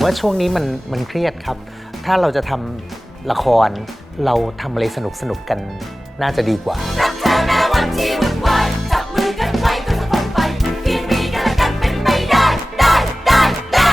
ผมว่าช่วงนี้มันมันเครียดครับ ถ้าเราจะทำละครเราทำอะไรสนุกสนุกๆกันน่าจะดีกว่า รักเธอแม้วันที่วุ่นวายจับมือกันไว้ก็จะพ้นไปเพียงมีกันและกันเป็นไปได้ ได้ได้ได้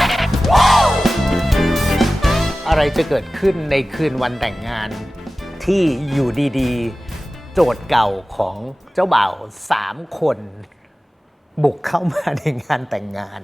อะไรจะเกิดขึ้นในคืนวันแต่งงานที่อยู่ดีๆ โจทย์เก่าของเจ้าบ่าวสามคน บุกเข้ามาในงานแต่งงาน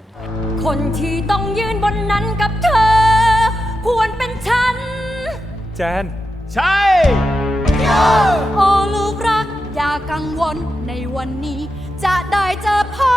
คนที่ต้องยืนบนนั้นกับเธอ ควรเป็นฉัน แจน ใช่ โอ้ลูกรัก อย่ากังวลในวันนี้ จะได้เจอพ่อ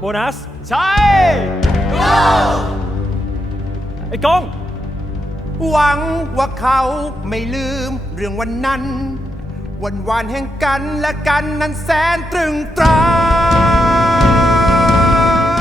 โบนัส ใช่ ไอ้ก้อง หวังว่าเขาไม่ลืมเรื่องวันนั้น วันวานแห่งกันและกันนั้นแสนตรึงตรา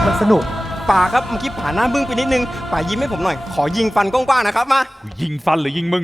มันสนุก ป่าครับเมื่อกี้ผ่านหน้าบึ้งไปนิดนึง ป่ายิ้มให้ผมหน่อย ขอยิงฟันกว้างๆนะครับมา กูยิงฟันหรือยิงมึง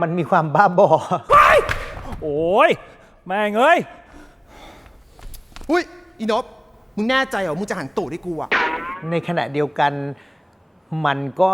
มันมีความบ้าบอ โอ้ยแม่งเอ้ย อุ้ยอีนบมึงแน่ใจเหรอมึงจะหันตูดให้กูอะในขณะเดียวกันมันก็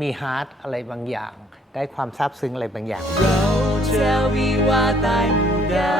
มีฮาร์ดอะไรบางอย่าง ได้ความซาบซึ้งอะไรบางอย่าง เราจะวิวาตายหมู่ดา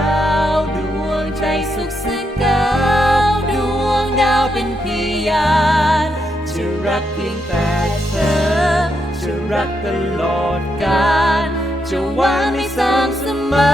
วดวงใจสุขสันต์เก้าวดวงดาว เป็นพยานจะรักเพียงแต่เธอจะรักตลอดกาลจะหวานไม่สามเสมอ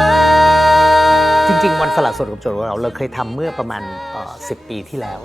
จริงๆวันสละสดกับโจทย์ของเราเราเคยทำเมื่อประมาณสิบปีที่แล้ว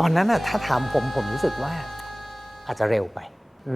ตอนนั้นน่ะถ้าถามผมผมรู้สึกว่าอาจจะเร็วไป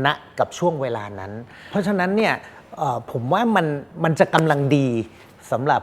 ณกับช่วงเวลานั้น เพราะฉะนั้นเนี่ยผมว่ามันมันจะกำลังดีสำหรับ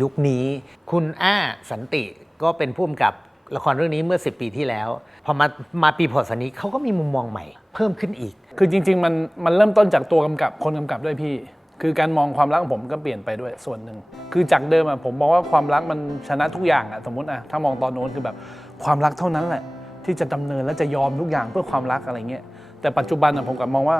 ยุคนี้ คุณอ้าสันติก็เป็นผู้กำกับ ละครเรื่องนี้เมื่อ 10 ปีที่แล้ว พอมามาปีพศนี้เขาก็มีมุมมองใหม่ เพิ่มขึ้นอีก คือจริง ๆ มันมันเริ่มต้นจากตัวกำกับคนกำกับด้วยพี่ คือการมองความรักของผมก็เปลี่ยนไปด้วยส่วนหนึ่ง คือจากเดิมอะผมมองว่าความรักมันชนะทุกอย่างอะสมมติอะถ้ามองตอนโน้นคือแบบความรักเท่านั้นแหละ ที่จะดำเนินและจะยอมทุกอย่างเพื่อความรักอะไรเงี้ยแต่ปัจจุบันอะผมกลับมองว่า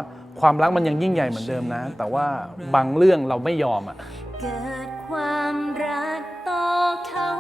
ความรักมันยังยิ่งใหญ่เหมือนเดิมนะ แต่ว่าบางเรื่องเราไม่ยอมอะเกิดความรักต่อเขา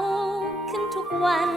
ขึ้นทุกวัน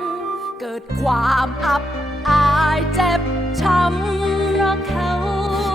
เกิดความอับอายเจ็บช้ำเพราะเขา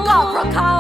ก็เพราะเขา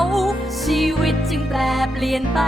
ชีวิตจึงแปลเปลี่ยนไป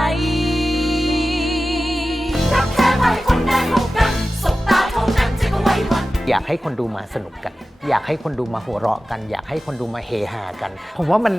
รักแค่ใครคนนั้นพบกันสบตาเท่านั้นจะก็ไว้วัน อยากให้คนดูมาสนุกกัน อยากให้คนดูมาหัวเราะกัน อยากให้คนดูมาเฮฮากัน ผมว่ามัน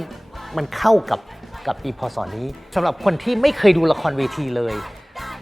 มันเข้ากับกับปีพศนี้สำหรับคนที่ไม่เคยดูละครเวทีเลย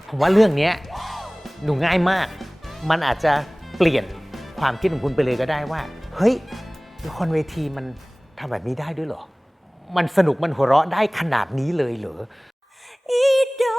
ผมว่าเรื่องเนี้ยดูง่ายมาก มันอาจจะเปลี่ยน ความคิดของคุณไปเลยก็ได้ว่า เฮ้ยละครเวทีมันทำแบบนี้ได้ด้วยเหรอ มันสนุกมันหัวเราะได้ขนาดนี้เลยเหรอ อีดอ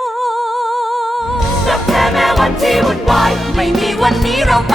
รักแค่แม้วันที่วุ่นวาย ไม่มีวันนี้เราไป